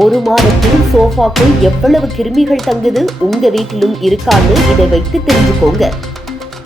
ஒரு மாதத்தில் சோஃபாக்குள் எவ்வளவு கிருமிகள் தங்குது உங்க வீட்டிலும் இருக்கான்னு இதை வைத்து தெரிஞ்சுக்கோங்க.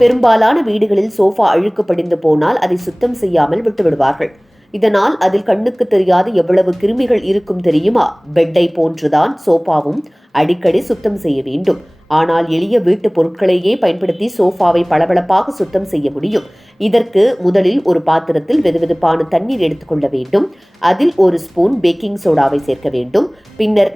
பெரும்பாலான வீடுகளில் சோஃபா அழுக்கு படிந்து போனால் அதை சுத்தம் செய்யாமல் விட்டுவிடுவார்கள். இதனால் அதில் கண்ணுக்கு தெரியாத எவ்வளவு கிருமிகள் இருக்கும் தெரியுமா? பெட்டை போன்றுதான் சோஃபாவும் அடிக்கடி சுத்தம் செய்ய வேண்டும். ஆனால் எளிய வீட்டு பொருட்களையே பயன்படுத்தி சோஃபாவை பளபளப்பாக சுத்தம் செய்ய முடியும். இதற்கு முதலில் ஒரு பாத்திரத்தில் வெதுவெதுப்பான தண்ணீர் எடுத்துக்கொள்ள வேண்டும். அதில் ஒரு ஸ்பூன் பேக்கிங் சோடாவை சேர்க்க வேண்டும். பின்னர்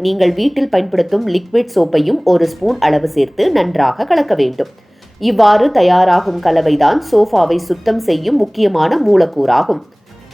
நீங்கள் வீட்டில் பயன்படுத்தும் லிக்விட் சோப்பையும் ஒரு ஸ்பூன் அளவு சேர்த்து நன்றாக கலக்க வேண்டும். இவ்வாறு தயாராகும் கலவைதான் சோஃபாவை சுத்தம் செய்யும் முக்கியமான மூலக்கூறாகும்.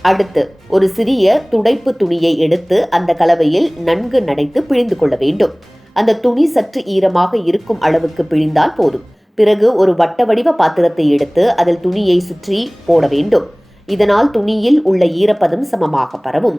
அடுத்து ஒரு சிறிய துடைப்பு துணியை எடுத்து அந்த கலவையில் நன்கு நனைத்து பிழிந்து கொள்ள வேண்டும். அந்த துணி சற்று ஈரமாக இருக்கும் அளவுக்கு பிழிந்தால் போதும். பிறகு ஒரு வட்ட வடிவ பாத்திரத்தை எடுத்து அதில் துணியை சுற்றி போட வேண்டும். இதனால் துணியில் உள்ள ஈரப்பதம் சமமாக பரவும்.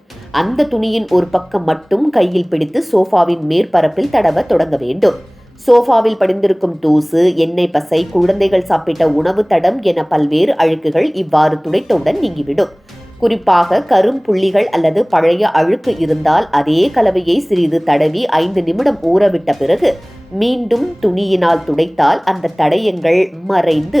அந்த துணியின் ஒரு பக்கம் மட்டும் கையில் பிடித்து சோஃபாவின் மேற்பரப்பில் தடவ தொடங்க வேண்டும். சோஃபாவில் படிந்திருக்கும் தூசு எண்ணெய் பசை குழந்தைகள் சாப்பிட்ட உணவு தடம் என பல்வேறு அழுக்குகள் இவ்வாறு துடைத்தவுடன் நீங்கிவிடும். குறிப்பாக கரும் புள்ளிகள் அல்லது பழைய அழுக்கு இருந்தால் அதே கலவையை சிறிது தடவி ஐந்து நிமிடம் ஊறவிட்ட பிறகு மீண்டும் துணியினால் துடைத்தால் அந்த தடயங்கள் மறைந்து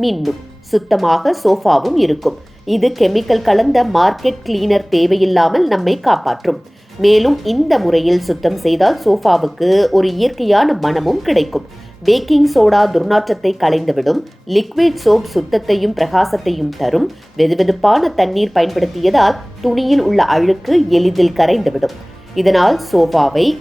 மின்னும். சுத்தமாக சோஃபாவும் இருக்கும். இது கெமிக்கல் கலந்த மார்க்கெட் கிளீனர் தேவையில்லாமல் நம்மை காப்பாற்றும். மேலும் இந்த முறையில் சுத்தம் செய்தால் சோஃபாவுக்கு ஒரு இயற்கையான மனமும் கிடைக்கும். பேக்கிங் சோடா துர்நாற்றத்தை கலைந்துவிடும் லிக்விட் சோப் சுத்தத்தையும் பிரகாசத்தையும் தரும் வெதுவெதுப்பான தண்ணீர் பயன்படுத்தியதால் துணியில் உள்ள அழுக்கு எளிதில் கரைந்துவிடும். இதனால் சோஃபாவை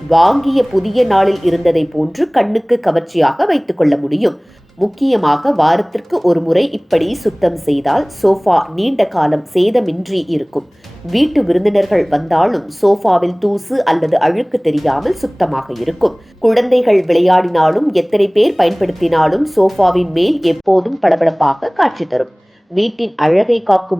வாங்கிய புதிய நாளில் இருந்ததை போன்று கண்ணுக்கு கவர்ச்சியாக வைத்துக் கொள்ள முடியும். முக்கியமாக வாரத்திற்கு ஒரு முறை இப்படி சுத்தம் செய்தால் சோஃபா நீண்ட காலம் சேதமின்றி இருக்கும். வீட்டு விருந்தினர்கள் வந்தாலும் சோஃபாவில் தூசு அல்லது அழுக்கு தெரியாமல் சுத்தமாக இருக்கும். குழந்தைகள் விளையாடினாலும் எத்தனை பேர் பயன்படுத்தினாலும் சோஃபாவின் மேல் எப்போதும் பளபளப்பாக காட்சி தரும். வீட்டின் அழகை காக்கும்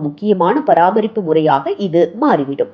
முக்கியமான பராமரிப்பு முறையாக இது மாறிவிடும்.